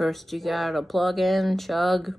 First, you gotta plug in, chug.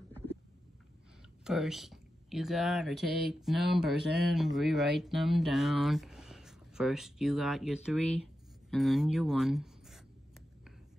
First, you gotta take numbers and rewrite them down. First, you got your three, and then your one.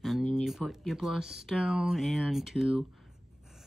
And then you put your plus down and two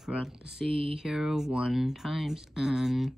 parenthesis here, one times n.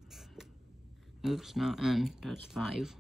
Oops, not n, that's five.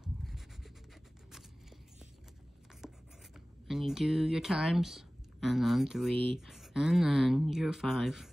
And you do your times, and then three, and then your five.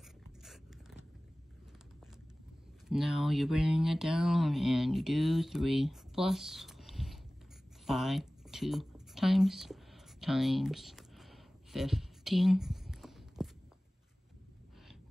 Now you're bringing it down, and you do three plus five, two times, times 15.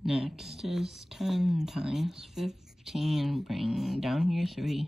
Next is 10 times 15. Bring down your 3.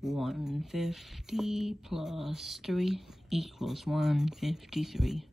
150 plus 3 equals 153.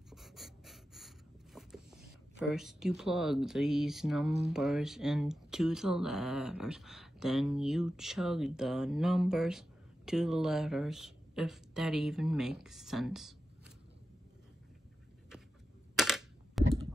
First, you plug these numbers into the letters. Then you chug the numbers to the letters, if that even makes sense.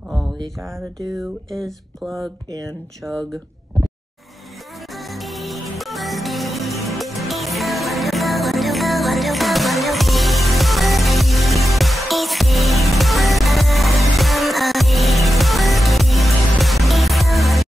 All you gotta do is plug and chug.